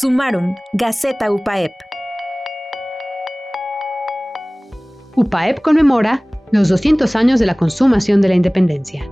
Sumarum, Gaceta UPAEP. UPAEP conmemora los 200 años de la consumación de la independencia.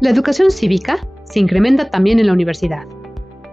La educación cívica se incrementa también en la universidad.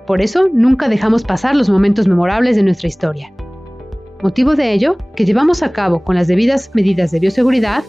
Por eso nunca dejamos pasar los momentos memorables de nuestra historia. Motivo de ello, que llevamos a cabo con las debidas medidas de bioseguridad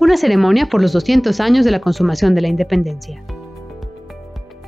una ceremonia por los 200 años de la consumación de la independencia.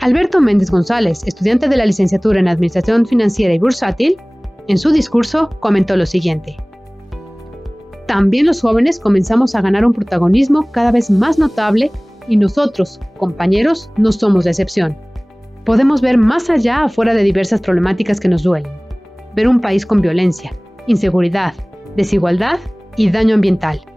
Alberto Méndez González, estudiante de la licenciatura en Administración Financiera y Bursátil, en su discurso comentó lo siguiente. También los jóvenes comenzamos a ganar un protagonismo cada vez más notable y nosotros, compañeros, no somos de excepción. Podemos ver más allá afuera de diversas problemáticas que nos duelen. Ver un país con violencia, inseguridad, desigualdad y daño ambiental.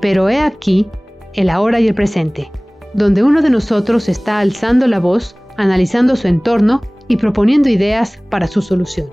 Pero he aquí el ahora y el presente, donde uno de nosotros está alzando la voz analizando su entorno y proponiendo ideas para su solución.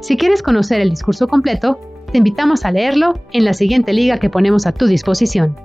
Si quieres conocer el discurso completo, te invitamos a leerlo en la siguiente liga que ponemos a tu disposición.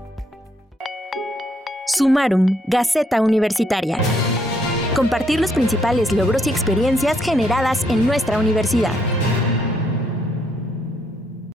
Sumarum, Gaceta Universitaria. Compartir los principales logros y experiencias generadas en nuestra universidad.